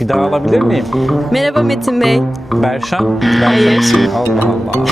Bir daha alabilir miyim? Merhaba Metin Bey. Berşan? Berşan. Hayır. Allah Allah.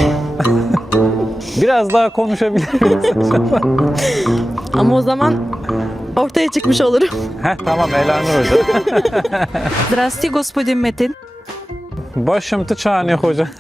Biraz daha konuşabilir misin? Ama o zaman ortaya çıkmış olurum. Heh tamam Elanur Hoca. Здравствуйте, господин Metin. Başım tıçhane hoca.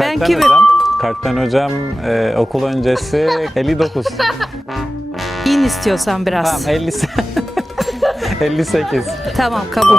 Ben Kalpten kimim? hocam. Kalpten hocam e, okul öncesi 59. İn istiyorsan biraz. tamam 50 58. Tamam, kabul.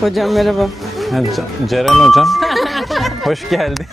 Hocam merhaba. Ha, Ce- Ceren hocam. Hoş geldin.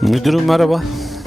Müdürüm merhaba.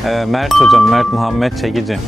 E, Mert hocam, Mert Muhammed Çekici.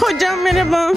Hocam merhaba.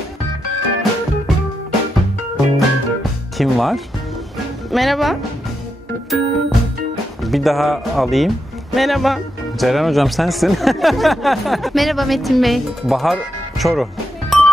Kim var? Merhaba. Bir daha alayım. Merhaba. Ceren hocam sensin. Merhaba Metin Bey. Bahar Çoru.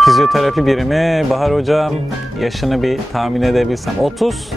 Fizyoterapi birimi. Bahar hocam yaşını bir tahmin edebilsem. 30,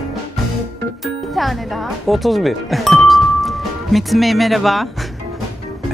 Bir tane daha. 31. Metin Bey merhaba.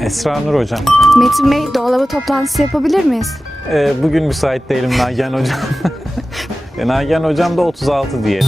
Esra Nur hocam. Metin Bey doğalaba toplantısı yapabilir miyiz? Ee, bugün müsait değilim Nagihan hocam. E, Nagihan hocam da 36 diye.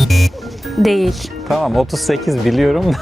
Değil. Tamam 38 biliyorum da.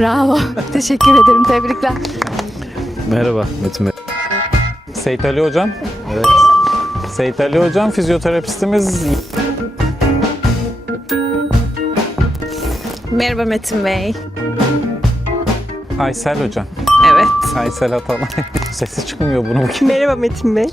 Bravo. Teşekkür ederim. Tebrikler. Merhaba Metin Bey. Seyit Ali hocam. Evet. Seyit Ali hocam fizyoterapistimiz. Merhaba Metin Bey. Aysel hocam. Evet. Aysel Atalay. Sesi çıkmıyor bunun. Merhaba Metin Bey.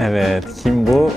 Evet kim bu?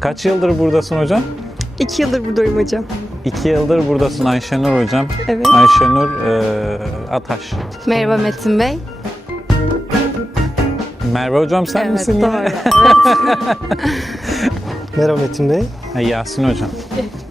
Kaç yıldır buradasın hocam? İki yıldır buradayım hocam. İki yıldır buradasın Ayşenur hocam. Evet. Ayşenur e, Ataş. Merhaba Metin Bey. Merve hocam sen misin yine? Merhaba Metin Bey. Ha, Yasin hocam.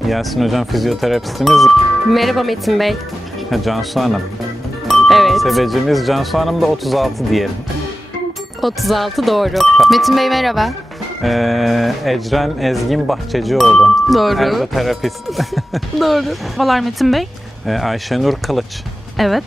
Yasin hocam fizyoterapistimiz. Merhaba Metin Bey. Ha, Cansu Hanım. Evet. Sebecimiz Cansu Hanım da 36 diyelim. 36 doğru. Metin Bey merhaba. Ee, Ecren Ezgin Bahçecioğlu. Doğru. Ergoterapist. Doğru. Merhabalar Metin Bey. Ee, Ayşenur Kılıç. Evet.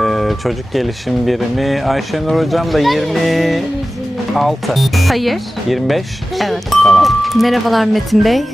Ee, çocuk gelişim birimi. Ayşenur hocam da 26. Hayır. 25. Evet. Tamam. Merhabalar Metin Bey.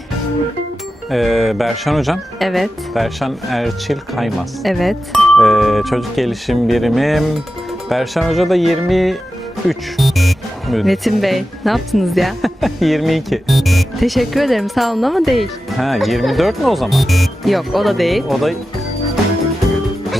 Ee, Berşan hocam. Evet. Berşan Erçil Kaymaz. Evet. Ee, çocuk gelişim birimim. Berşan Hoca da 23. müydü? Metin Bey ne yaptınız ya? 22. Teşekkür ederim sağ olun ama değil. Ha 24 mü o zaman? Yok o da değil. O da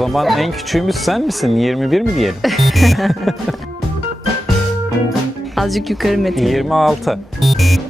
zaman en küçüğümüz sen misin? 21 mi diyelim? Azıcık yukarı Metin. 26.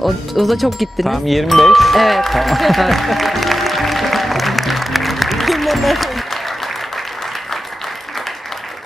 O, o da çok gittiniz. Tamam 25. Evet.